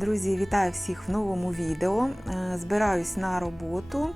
Друзі, вітаю всіх в новому відео. Е, Збираюсь на роботу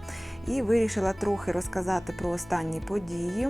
і вирішила трохи розказати про останні події.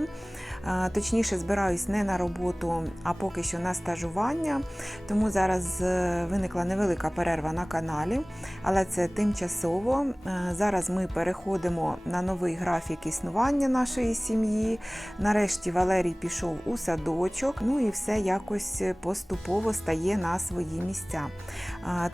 Точніше, збираюсь не на роботу, а поки що на стажування. Тому зараз е, виникла невелика перерва на каналі, але це тимчасово. Е, Зараз ми переходимо на новий графік існування нашої сім'ї. Нарешті Валерій пішов у садочок, ну і все якось поступово стає на свої місця.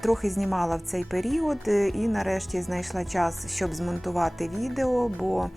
Трохи знімала в цей період е, і нарешті знайшла час, щоб змонтувати відео, бо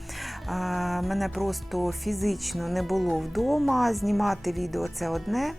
а, мене просто фізично не було вдома. Знімати відео це одне,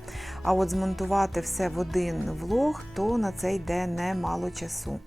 а от змонтувати все в один влог, то на це йде немало часу.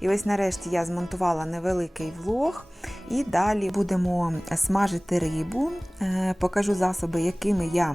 І ось нарешті я змонтувала невеликий влог, і далі будемо смажити рибу. Е, Покажу засоби, якими я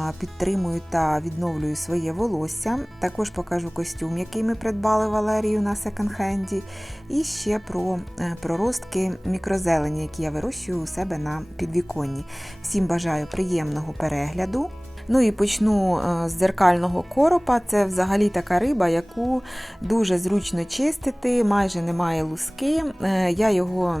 підтримую та відновлюю своє волосся. Також покажу костюм, який ми придбали Валерію на секонд-хенді. І ще про е, проростки мікрозелені, які я вирощую у себе на підвіконні. Всім бажаю приємного перегляду. Ну і почну е, з дзеркального коропа. Це взагалі така риба, яку дуже зручно чистити, майже немає луски. Е, Я його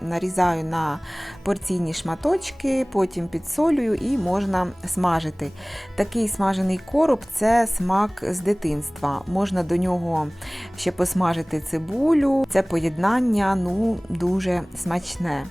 нарізаю на порційні шматочки, потім підсолюю і можна смажити. Такий смажений короб це смак з дитинства. Можна до нього ще посмажити цибулю. Це поєднання ну, дуже смачне.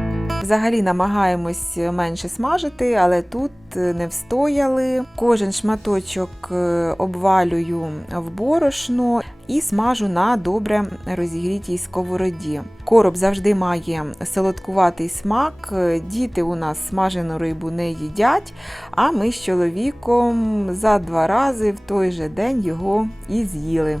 Взагалі намагаємось менше смажити, але тут не встояли. Кожен шматочок е, обвалюю в борошно і смажу на добре розігрітій сковороді. Короб завжди має солодкуватий смак. Діти у нас смажену рибу не їдять, а ми з чоловіком за два рази в той же день його і з'їли.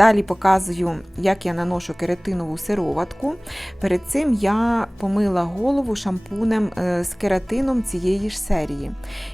Далі показую, як я наношу кератинову сироватку. Перед цим я помила голову шампунем е, з кератином цієї ж серії.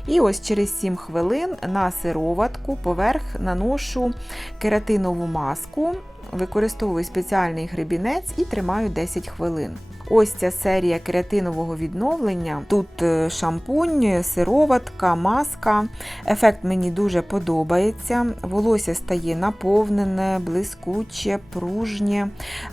І ось через 7 хвилин на сироватку поверх наношу кератинову маску, використовую спеціальний гребінець і тримаю 10 хвилин. Ось ця серія кератинового відновлення. Тут е, шампунь, сироватка, маска. Ефект мені дуже подобається. Волосся стає наповнене, блискуче, пружнє.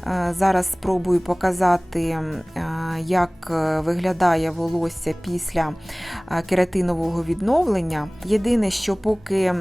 Е, Зараз спробую показати, е, як виглядає волосся після кератинового відновлення. Єдине, що поки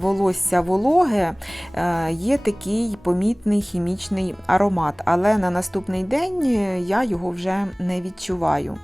волосся вологе, є такий помітний хімічний аромат, але на наступний день я його вже не відчуваю.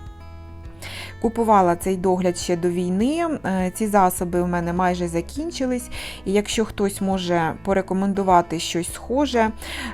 Купувала цей догляд ще до війни. Е, Ці засоби у мене майже закінчились. І якщо хтось може порекомендувати щось схоже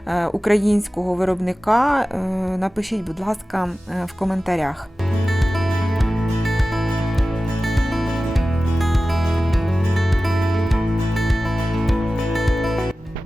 е, українського виробника, е, напишіть, будь ласка, в коментарях.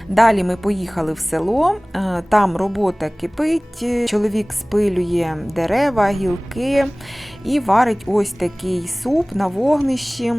Далі ми поїхали в село, е, там робота кипить, чоловік спилює дерева, гілки і варить ось такий суп на вогнищі.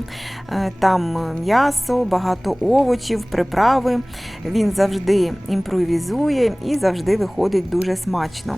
Е, Там м'ясо, багато овочів, приправи. Він завжди імпровізує і завжди виходить дуже смачно.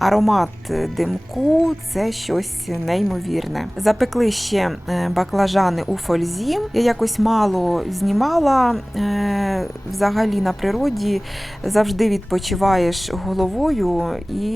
Аромат димку це щось неймовірне. Запекли ще е, баклажани у фользі. Я якось мало знімала. Е, Взагалі на природі завжди відпочиваєш головою, і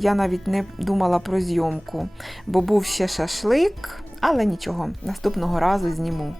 я навіть не думала про зйомку, бо був ще шашлик, але нічого, наступного разу зніму.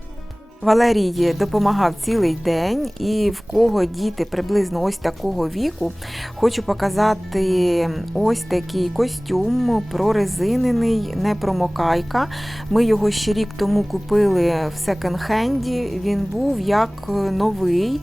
Валерій допомагав цілий день, і в кого діти приблизно ось такого віку, хочу показати ось такий костюм прорезинений, не промокайка. Ми його ще рік тому купили в секонд-хенді. Він був як новий.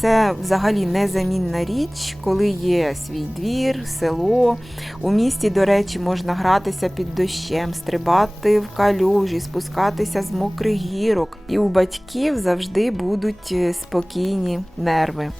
Це взагалі незамінна річ, коли є свій двір, село. У місті, до речі, можна гратися під дощем, стрибати в калюжі, спускатися з мокрих гірок. І у батьків завжди будуть е, спокійні нерви.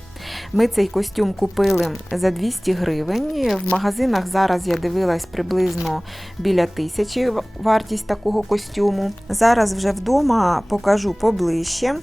Ми цей костюм купили за 200 гривень. В магазинах зараз я дивилась приблизно біля тисячі вартість такого костюму. Зараз вже вдома покажу поближче.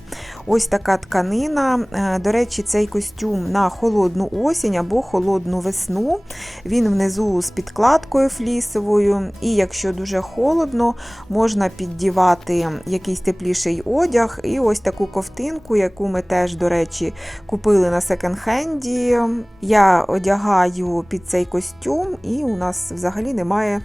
Ось така тканина. Е, До речі, цей костюм на холодну осінь або холодну весну. Він внизу з підкладкою флісовою. І якщо дуже холодно, можна піддівати якийсь тепліший одяг. І ось таку ковтинку, яку ми теж, до речі, купили на секонд-хенді. Я одягаю під цей костюм, і у нас взагалі немає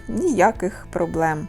ніяких проблем.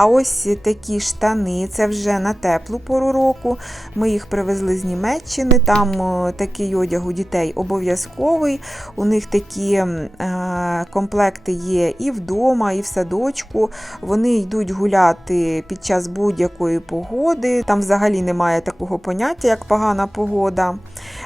А ось такі штани, це вже на теплу пору року. Ми їх привезли з Німеччини. Там е, такий одяг у дітей обов'язковий. У них такі е, комплекти є і вдома, і в садочку. Вони йдуть гуляти під час будь-якої погоди. Там взагалі немає такого поняття, як погана погода.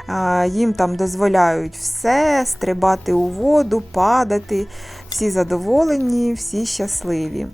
Е, їм там дозволяють все, стрибати у воду, падати. Всі задоволені, всі щасливі.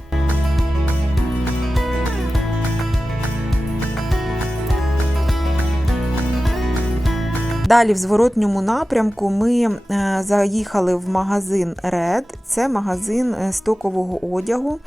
Далі, в зворотньому напрямку, ми е, заїхали в магазин Red, це магазин е, стокового одягу.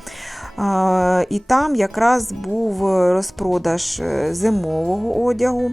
Е, І там якраз був розпродаж зимового одягу.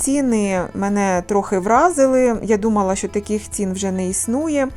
Ціни мене трохи вразили. Я думала, що таких цін вже не існує.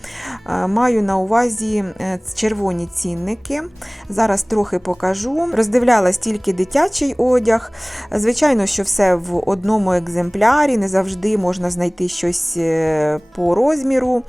Е, Маю на увазі е, червоні цінники. Зараз трохи покажу. Роздивлялась тільки дитячий одяг. Звичайно, що все в одному екземплярі, не завжди можна знайти щось е, по розміру.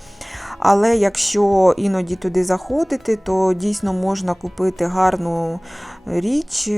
Але якщо іноді туди заходити, то дійсно можна купити гарну річ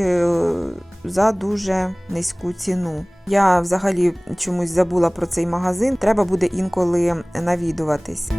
за дуже низьку ціну. Я взагалі чомусь забула про цей магазин, треба буде інколи навідуватись.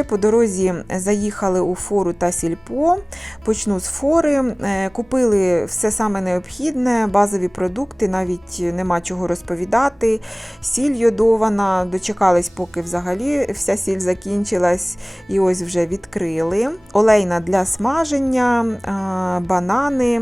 Ще по дорозі заїхали у фору та сільпо. Почну з фори. Е, Купили все саме необхідне, базові продукти, навіть нема чого розповідати. Сіль йодована, дочекались, поки взагалі вся сіль закінчилась, і ось вже відкрили. Олейна для смаження, е, банани,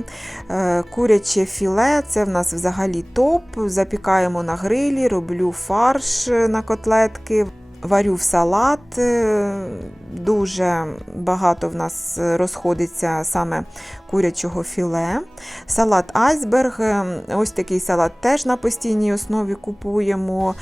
е, куряче філе це в нас взагалі топ. Запікаємо на грилі, роблю фарш на котлетки. Варю в салат, е, дуже багато в нас розходиться саме курячого філе. Салат айсберг. е, Ось такий салат теж на постійній основі купуємо.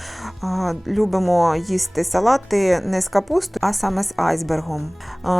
Любимо їсти салати не з капустою, а саме з айсбергом.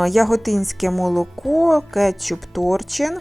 Яготинське молоко, кетчуп торчин.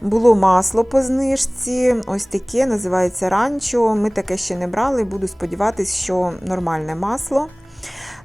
Було масло по знижці, ось таке називається ранчо. Ми таке ще не брали, буду сподіватися, що нормальне масло.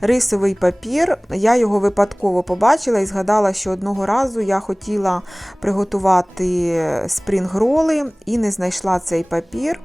Рисовий папір. Я його випадково побачила і згадала, що одного разу я хотіла приготувати спрінгроли і не знайшла цей папір.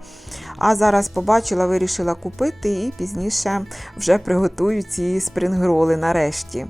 А зараз побачила, вирішила купити і пізніше вже приготую ці спрінгроли нарешті.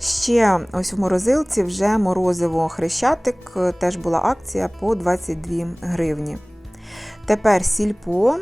Ще ось в морозилці вже морозиво хрещатик, теж була акція по 22 гривні. Тепер сільпо.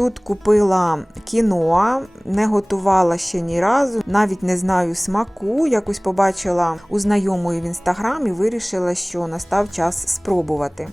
Тут купила кіноа, не готувала ще ні разу, навіть не знаю смаку. Якось побачила у знайомої в інстаграмі, вирішила, що настав час спробувати.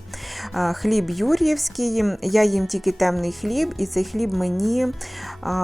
Е, Хліб юр'ївський, я їм тільки темний хліб, і цей хліб мені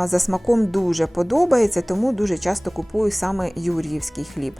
за смаком дуже подобається, тому дуже часто купую саме юр'ївський хліб.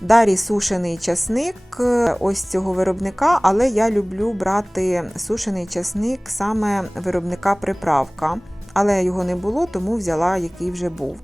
Далі сушений часник е, ось цього виробника, але я люблю брати сушений часник саме виробника приправка. Але його не було, тому взяла, який вже був.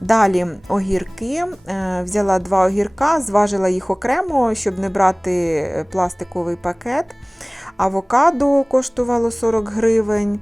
Далі огірки. Е, Взяла два огірка, зважила їх окремо, щоб не брати пластиковий пакет. Авокадо коштувало 40 гривень.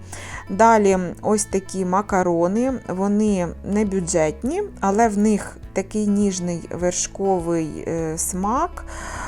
Далі ось такі макарони, вони не бюджетні, але в них такий ніжний вершковий е, смак.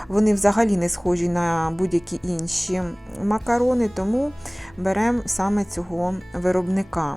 Вони взагалі не схожі на будь-які інші макарони, тому беремо саме цього виробника.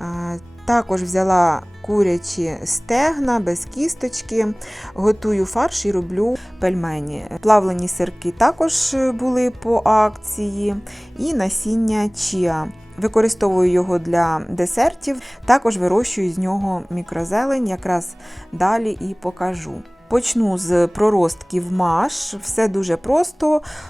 Е, Також взяла курячі стегна без кісточки, готую фарш і роблю пельмені. Плавлені сирки також були по акції, і насіння чіа. Використовую його для десертів, також вирощую з нього мікрозелень, якраз далі і покажу. Почну з проростків маш. Все дуже просто.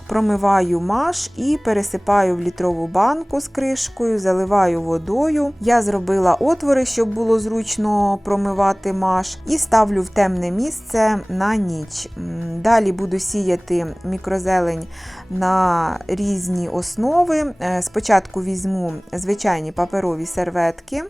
Промиваю маш і пересипаю в літрову банку з кришкою, заливаю водою. Я зробила отвори, щоб було зручно промивати маш, і ставлю в темне місце на ніч. Далі буду сіяти мікрозелень на різні основи. Е, Спочатку візьму звичайні паперові серветки,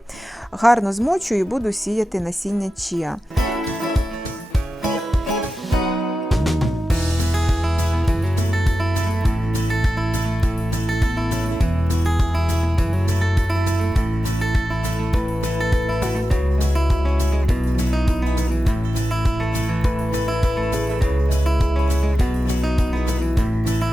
гарно змочу і буду сіяти насіння чія.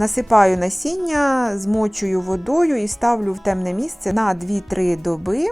Насипаю насіння, змочую водою і ставлю в темне місце на 2-3 доби.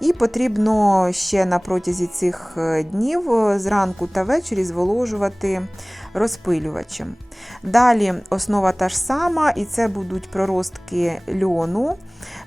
І потрібно ще на протязі цих е, днів е, зранку та ввечері зволожувати розпилювачем. Далі основа та ж сама, і це будуть проростки льону.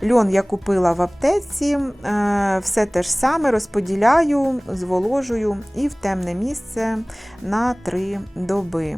Льон я купила в аптеці, е, все те ж саме розподіляю, зволожую і в темне місце на 3 доби.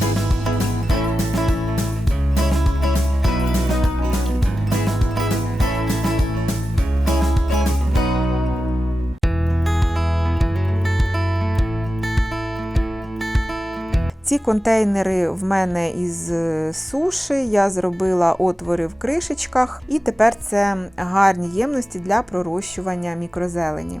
Ці контейнери в мене із е, суші. Я зробила отвори в кришечках, і тепер це гарні ємності для пророщування мікрозелені.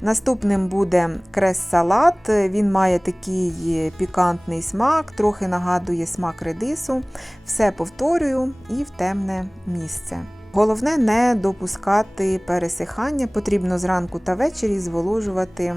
Наступним буде крес-салат. Він має такий пікантний смак, трохи нагадує смак редису. Все повторюю і в темне місце. Головне не допускати пересихання, потрібно зранку та ввечері зволожувати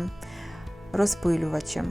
розпилювачем.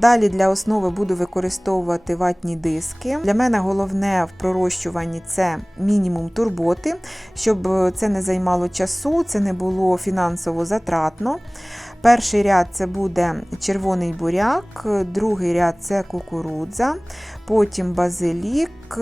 Далі для основи буду використовувати ватні диски. Для мене головне в пророщуванні це мінімум турботи, щоб це не займало часу, це не було фінансово затратно. Перший ряд це буде червоний буряк, другий ряд це кукурудза, потім базилік,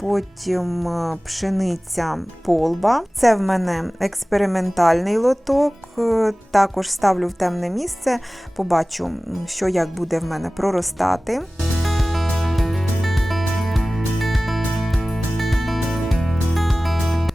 потім е, пшениця полба. Це в мене експериментальний лоток. е, Також ставлю в темне місце, побачу, що як буде в мене проростати.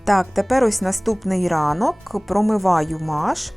Так, тепер ось наступний ранок промиваю маш.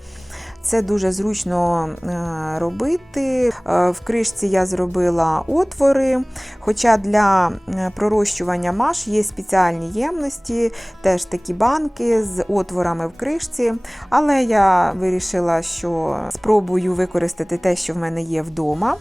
Це дуже зручно е, робити. Е, В кришці я зробила отвори, хоча для е, пророщування маш є спеціальні ємності, теж такі банки з отворами в кришці. Але я вирішила, що спробую використати те, що в мене є вдома.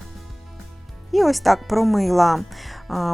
І ось так промила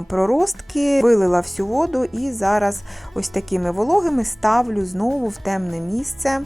проростки, вилила всю воду і зараз ось такими вологими ставлю знову в темне місце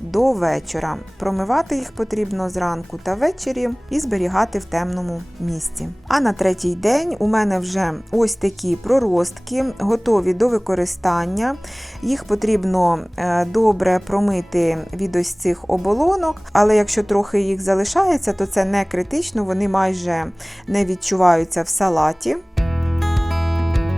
до вечора. Промивати їх потрібно зранку та ввечері і зберігати в темному місці. А на третій день у мене вже ось такі проростки, готові до використання. Їх потрібно е, добре промити від ось цих оболонок, але якщо трохи їх залишається, то це не критично, вони майже не відчуваються в салаті.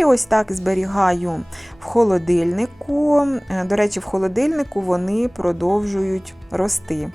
І ось так зберігаю в холодильнику. Е, До речі, в холодильнику вони продовжують рости.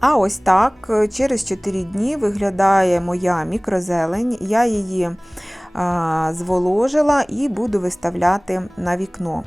А ось так е, через 4 дні виглядає моя мікрозелень. Я її а, зволожила і буду виставляти на вікно.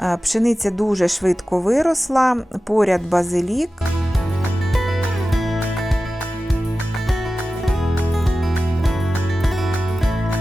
Е, Пшениця дуже швидко виросла, поряд базилік.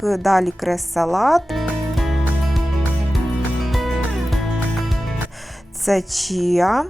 Далі крес-салат. Це чіа.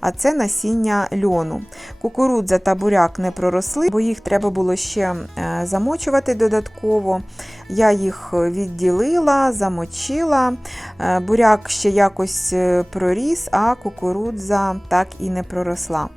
А це насіння льону. Кукурудза та буряк не проросли, бо їх треба було ще е, замочувати додатково. Я їх відділила, замочила. Е, Буряк ще якось е, проріс, а кукурудза так і не проросла.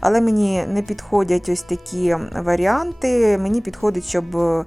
Але мені не підходять ось такі варіанти. Мені підходить, щоб е,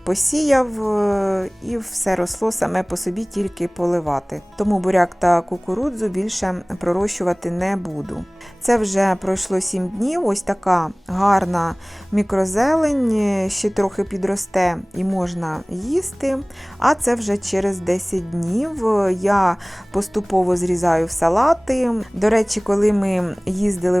посіяв е, і все росло саме по собі, тільки поливати. Тому буряк та кукурудзу більше пророщувати не буду. Це вже пройшло 7 днів. Ось така гарна мікрозелень, е, ще трохи підросте і можна їсти. А це вже через 10 днів. Я поступово зрізаю салати. До речі, коли ми їздили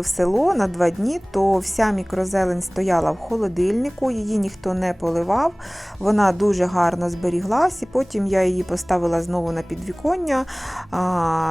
в село на 2 дні, то вся мікрозелень стояла в холодильнику, її ніхто не поливав. Вона дуже гарно зберіглась, і потім я її поставила знову на підвіконня,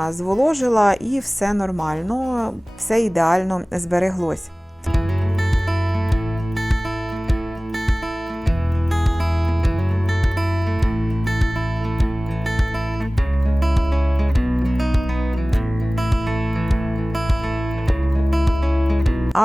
зволожила і все нормально, все ідеально збереглось.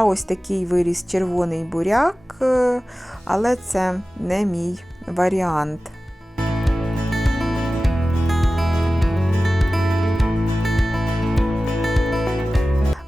Ось такий виріс червоний буряк, е, але це не мій варіант.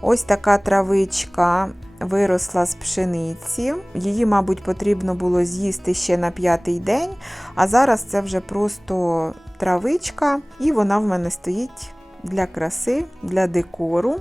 Ось така травичка виросла з пшениці. Її, мабуть, потрібно було з'їсти ще на п'ятий день, а зараз це вже просто травичка, і вона в мене стоїть для краси, для декору.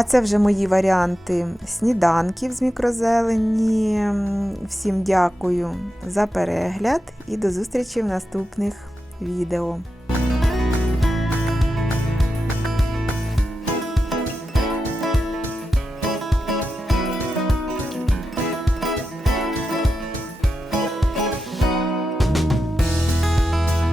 А це вже мої варіанти сніданків з мікрозелені. Всім дякую за перегляд і до зустрічі в наступних відео.